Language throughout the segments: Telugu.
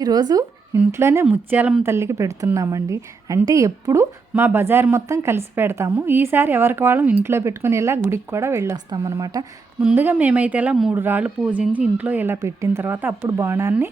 ఈరోజు ఇంట్లోనే ముత్యాలమ్మ తల్లికి పెడుతున్నామండి. అంటే ఎప్పుడు మా బజార్ మొత్తం కలిసి పెడతాము. ఈసారి ఎవరికి వాళ్ళం ఇంట్లో పెట్టుకుని ఇలా గుడికి కూడా వెళ్ళొస్తాం అనమాట ముందుగా మేమైతే ఇలా మూడు రాళ్ళు పూజించి ఇంట్లో ఇలా పెట్టిన తర్వాత అప్పుడు బోనాన్ని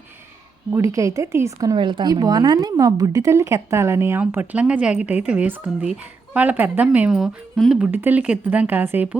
గుడికి అయితే తీసుకుని వెళ్తాం ఈ బోనాన్ని మా బుడ్డి తల్లికి ఎత్తాలని ఆమె పొట్లంగా జాకెట్ అయితే వేసుకుంది. వాళ్ళ పెద్దమ్మ మేము ముందు బుడ్డి తల్లికి ఎత్తుదాం కాసేపు.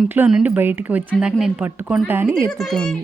ఇంట్లో నుండి బయటికి వచ్చిందాక నేను పట్టుకుంటా అని ఎత్తుతుంది.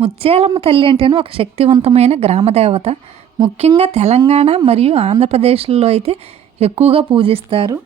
ముత్యాలమ్మ తల్లి అంటేనే ఒక శక్తివంతమైన గ్రామదేవత ముఖ్యంగా తెలంగాణ మరియు ఆంధ్రప్రదేశ్లో అయితే ఎక్కువగా పూజిస్తారు.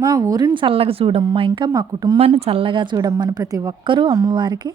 మా ఊరిని చల్లగా చూడమ్మా ఇంకా మా కుటుంబాన్ని చల్లగా చూడమ్మని ప్రతి ఒక్కరూ అమ్మవారికి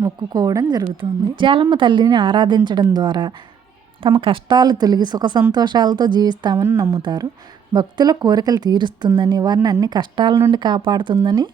మొక్కుకోవడం జరుగుతుంది. ముత్యాలమ్మ తల్లిని ఆరాధించడం ద్వారా తమ కష్టాలు తొలగి సుఖ సంతోషాలతో జీవిస్తామని నమ్ముతారు. భక్తుల కోరికలు తీరుస్తుందని వారిని అన్ని కష్టాల నుండి కాపాడుతుందని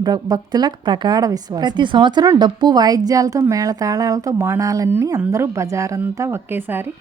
భ- భక్తుల ప్రగాఢ విశ్వాసం. ప్రతి సంవత్సరం డప్పు వాయిద్యాలతో మేళతాళాలతో బాణాలన్నీ అందరూ బజారంతా ఒకేసారి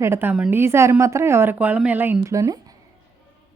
పెడతామండి. ఈసారి మాత్రం ఎవరికి వాళ్ళమే ఇలా ఇంట్లోనే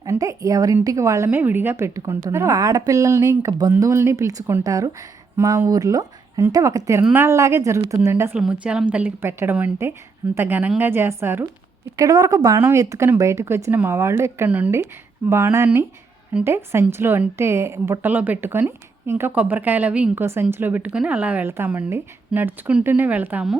అంటే ఎవరింటికి వాళ్ళమే విడిగా పెట్టుకుంటున్నారు. ఆడపిల్లల్ని ఇంకా బంధువుల్ని పిలుచుకుంటారు మా ఊర్లో. అంటే ఒక తిరణాల్లాగే జరుగుతుందండి అసలు ముత్యాలం తల్లికి పెట్టడం అంటే. అంత ఘనంగా చేస్తారు. ఇక్కడి వరకు బాణం ఎత్తుకొని బయటకు వచ్చిన మా వాళ్ళు ఇక్కడ నుండి బాణాన్ని అంటే సంచిలో అంటే బుట్టలో పెట్టుకొని ఇంకా కొబ్బరికాయలు అవి ఇంకో సంచిలో పెట్టుకొని అలా వెళ్తామండి. నడుచుకుంటూనే వెళ్తాము.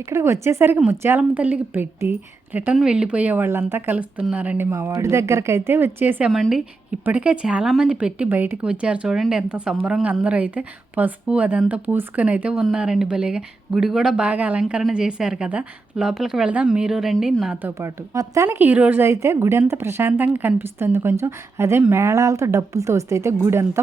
ఇక్కడికి వచ్చేసరికి ముత్యాలమ్మ తల్లికి పెట్టి రిటర్న్ వెళ్ళిపోయే వాళ్ళంతా కలుస్తున్నారండి మా వాడి. దగ్గరకు అయితే వచ్చేసామండి. ఇప్పటికే చాలామంది పెట్టి బయటికి వచ్చారు చూడండి ఎంత సంబరంగా అందరూ అయితే పసుపు అదంతా పూసుకొని అయితే ఉన్నారండి భలేగా. గుడి కూడా బాగా అలంకరణ చేశారు కదా. లోపలికి వెళదాం మీరు రండి నాతో పాటు. మొత్తానికి ఈ రోజు అయితే గుడి అంతా ప్రశాంతంగా కనిపిస్తుంది కొంచెం. అదే మేళాలతో డప్పులతో వస్తే అయితే గుడి అంతా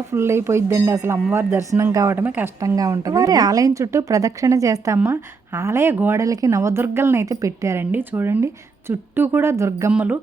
ఫుల్ అయిపోయిద్దండి. అసలు అమ్మవారి దర్శనం కావడమే కష్టంగా ఉంటుంది. మరి ఆలయం చుట్టూ ప్రదక్షిణ చేస్తామా? ఆలయ గోడలకి నవదుర్గలను అయితే పెట్టారండి. చూడండి చుట్టూ కూడా దుర్గమ్మలు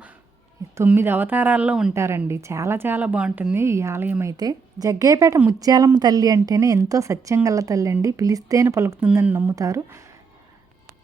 తొమ్మిది అవతారాల్లో ఉంటారండి. చాలా చాలా బాగుంటుంది ఈ ఆలయం అయితే. జగ్గేపేట ముత్యాలమ్మ తల్లి అంటేనే ఎంతో సత్యంగల తల్లి అండి. పిలిస్తేనే పలుకుతుందని నమ్ముతారు.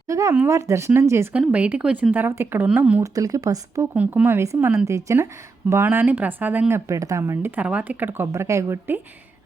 ముందుగా అమ్మవారి దర్శనం చేసుకొని బయటికి వచ్చిన తర్వాత ఇక్కడ ఉన్న మూర్తులకి పసుపు కుంకుమ వేసి మనం తెచ్చిన బాణాన్ని ప్రసాదంగా పెడతామండి. తర్వాత ఇక్కడ కొబ్బరికాయ కొట్టి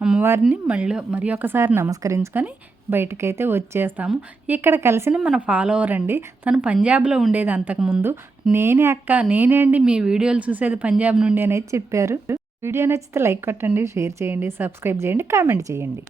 అమ్మవారిని మళ్ళీ మరి ఒకసారి నమస్కరించుకొని బయటకైతే వచ్చేస్తాము. ఇక్కడ కలిసిన మన ఫాలోవర్ అండి తను పంజాబ్లో ఉండేది అంతకుముందు. నేనే అక్క నేనే అండి మీ వీడియోలు చూసేది పంజాబ్ నుండి అనేది చెప్పారు. వీడియో నచ్చితే లైక్ కొట్టండి షేర్ చేయండి సబ్స్క్రైబ్ చేయండి కామెంట్ చేయండి.